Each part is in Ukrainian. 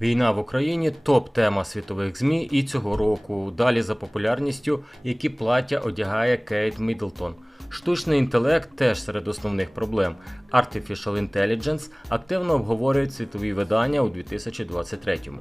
Війна в Україні топ-тема світових ЗМІ і цього року. Далі за популярністю, які плаття одягає Кейт Міддлтон. Штучний інтелект теж серед основних проблем. Artificial Intelligence активно обговорюють світові видання у 2023-му.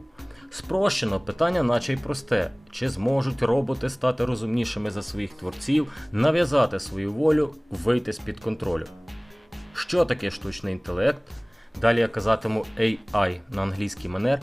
Спрощено питання, наче й просте: чи зможуть роботи стати розумнішими за своїх творців, нав'язати свою волю, вийти з-під контролю? Що таке штучний інтелект? Далі я казатиму AI на англійський манер.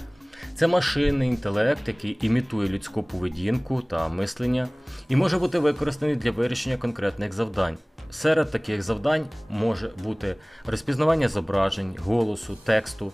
Це машинний інтелект, який імітує людську поведінку та мислення і може бути використаний для вирішення конкретних завдань. Серед таких завдань може бути розпізнавання зображень, голосу, тексту.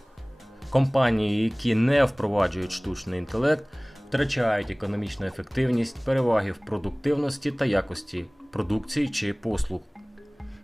Компанії, які не впроваджують штучний інтелект, втрачають економічну ефективність, переваги в продуктивності та якості продукції чи послуг.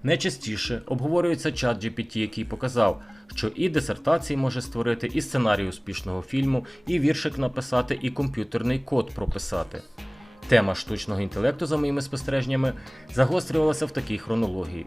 Найчастіше обговорюється чат GPT, який показав, що і дисертації може створити, і сценарій успішного фільму, і віршик написати, і комп'ютерний код прописати. Тема штучного інтелекту, за моїми спостереженнями, загострювалася в такій хронології.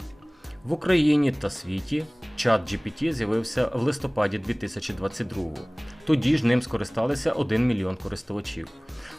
В Україні та світі чат GPT з'явився в листопаді 2022-го. Тоді ж ним скористалися 1 мільйон користувачів.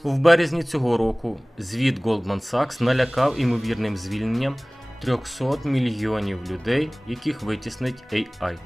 В березні цього року звіт Goldman Sachs налякав імовірним звільненням 300 мільйонів людей, яких витіснить AI.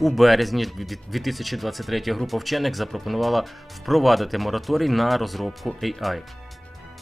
У березні 2023 група вчених запропонувала впровадити мораторій на розробку AI.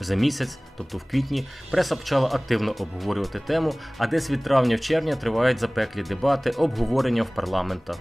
За місяць, тобто в квітні, преса почала активно обговорювати тему, а десь від травня в червня тривають запеклі дебати, обговорення в парламентах.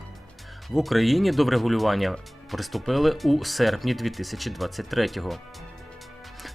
В Україні до врегулювання приступили у серпні 2023-го.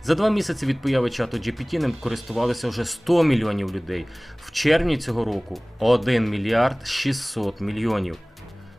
За два місяці від появи чату GPT ним користувалися вже 100 мільйонів людей. В червні цього року 1 мільярд 600 мільйонів.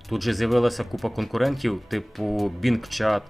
Тут же з'явилася купа конкурентів, типу BingChat.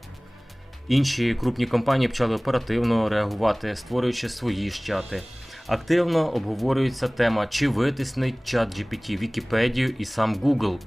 Інші крупні компанії почали оперативно реагувати, створюючи свої ж чати. Активно обговорюється тема, чи витиснить чат GPT Вікіпедію і сам Google.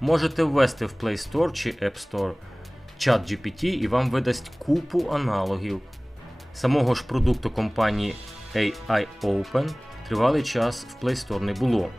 Можете ввести в Play Store чи App Store чат GPT і вам видасть купу аналогів. Самого ж продукту компанії AI Open тривалий час в Play Store не було.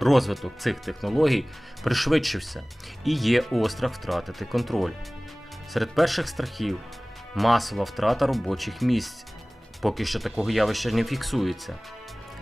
Розвиток цих технологій пришвидшився і є острах втратити контроль. Серед перших страхів масова втрата робочих місць. Поки що такого явища не фіксується.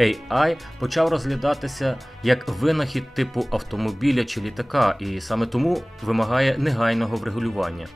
AI почав розглядатися як винахід типу автомобіля чи літака, і саме тому вимагає негайного врегулювання,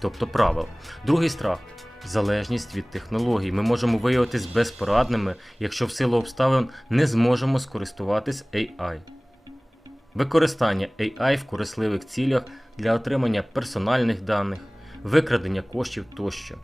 тобто правил. Другий страх залежність від технологій. Ми можемо виявитись безпорадними, якщо в силу обставин не зможемо скористуватись AI. Використання AI в корисливих цілях для отримання персональних даних, викрадення коштів тощо.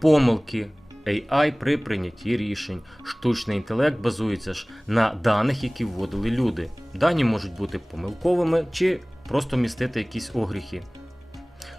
Помилки AI при прийнятті рішень. Штучний інтелект базується ж на даних, які вводили люди. Дані можуть бути помилковими чи просто містити якісь огріхи.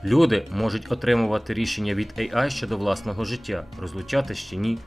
Люди можуть отримувати рішення від AI щодо власного життя, розлучати чи ні.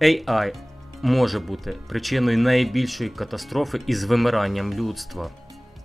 AI може бути причиною найбільшої катастрофи із вимиранням людства.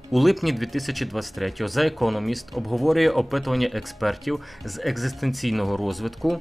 У липні 2023 The Economist обговорює опитування експертів з екзистенційного розвитку,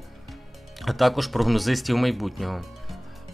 а також прогнозистів майбутнього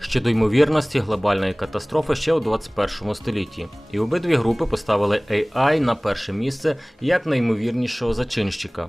щодо ймовірності глобальної катастрофи ще у 21 столітті. І обидві групи поставили AI на перше місце як найімовірнішого зачинщика.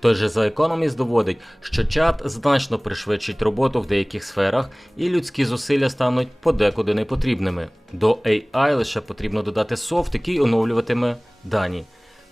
Той же The Economist доводить, що чат значно пришвидшить роботу в деяких сферах, і людські зусилля стануть подекуди непотрібними. До AI лише потрібно додати софт, який оновлюватиме дані.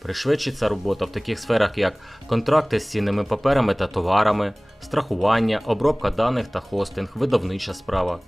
Пришвидшиться робота в таких сферах, як контракти з цінними паперами та товарами, страхування, обробка даних та хостинг, видавнича справа.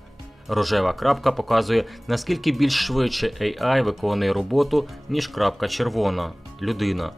Рожева крапка показує, наскільки більш швидше AI виконує роботу, ніж крапка червона людина.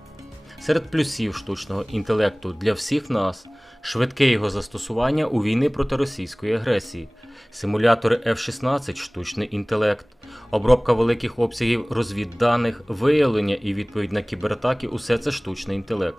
Серед плюсів штучного інтелекту для всіх нас швидке його застосування у війни проти російської агресії, симулятори F-16 штучний інтелект, обробка великих обсягів розвідданих, виявлення і відповідь на кібератаки усе це штучний інтелект.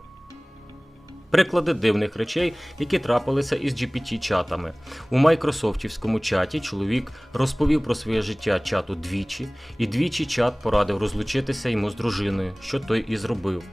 Приклади дивних речей, які трапилися із GPT-чатами. У майкрософтівському чаті чоловік розповів про своє життя чату двічі, і двічі чат порадив розлучитися йому з дружиною, що той і зробив.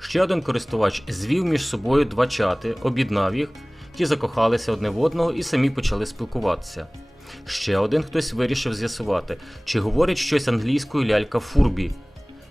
Ще один користувач звів між собою два чати, об'єднав їх, ті закохалися одне в одного і самі почали спілкуватися. Ще один хтось вирішив з'ясувати, чи говорить щось англійською лялька Фурбі.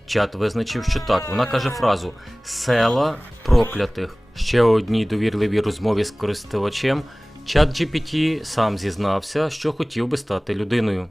Чат визначив, що так. Вона каже фразу Села проклятих. Ще у одній довірливій розмові з користувачем. Чат GPT сам зізнався, що хотів би стати людиною.